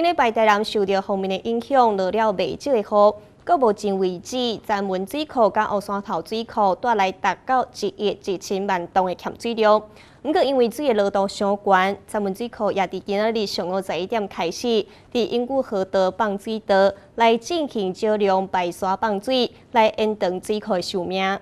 今礼拜台南受到风面的影响，落了未少的雨。到目前为止，詹文水库甲乌山头水库带来达到一亿一千万吨的欠水量。不过，因为水的热度上悬，詹文水库也伫今仔日上午十一点开始，伫英古河道放水道来进行少量排沙放水，来延长水库的寿命。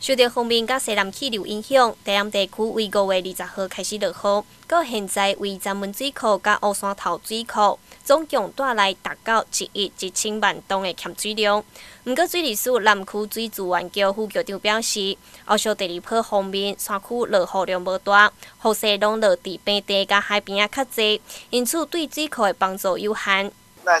受到风面甲西南气流影响，台南地区为五月二十号开始落雨，到现在为詹文水库甲乌山头水库总共带来达到一亿一千万吨的欠水量。毋过水利署南区水资源局副局长表示，后续第二波方面山区落雨量无大，雨势拢落伫平地甲海边啊较济，因此对水库的帮助有限。那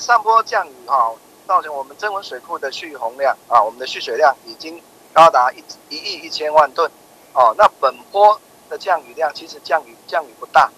上波降雨哈，造成我们增文水库的蓄洪量啊，我们的蓄水量已经。高达一一亿一千万吨，哦，那本波的降雨量其实降雨降雨不大。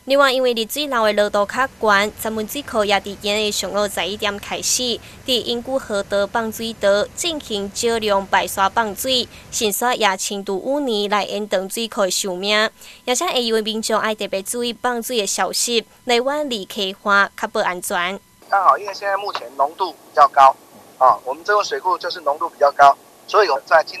另外，因为日水流的热度较悬，咱们水库也伫今日上午十一点开始，伫英古河道放水道进行少量排沙放水，先刷也轻度污泥来延长水库的寿命。也请会员民众爱特别注意放水的消息，来远离开花，确保安全。刚好，因为现在目前浓度比较高，啊，我们这个水库就是浓度比较高。所以我在今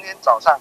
天早上，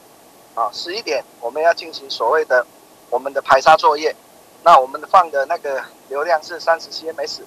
啊，十一点我们要进行所谓的我们的排沙作业。那我们放的那个流量是三十 cms，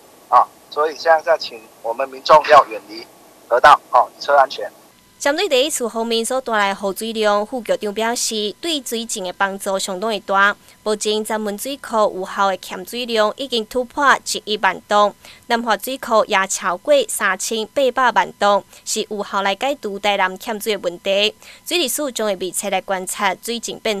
啊，所以现在在请我们民众要远离河道，哦，车安全。针对第一次方面所带来的雨水量，副局长表示，对水情的帮助相当的大。目前，咱们水库有效的欠水量已经突破一亿万吨，南华水库也超过三千八百万吨，是有效来解决台南欠水的问题。水利署将会密切来观察水情变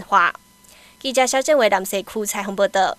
化。记者肖正伟南西区采访报道。